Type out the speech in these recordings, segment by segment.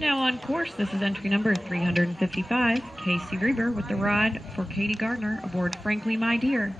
Now on course, this is entry number 355, Casey Reber with the ride for Katie Gardner aboard Frankly My Dear.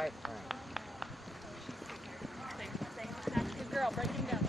All right, him down.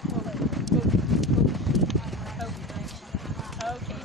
Okay.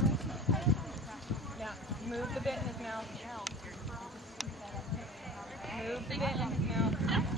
Now, move the bit in his mouth. Move the bit in his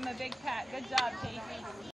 I'm a big cat. Good job, Casey.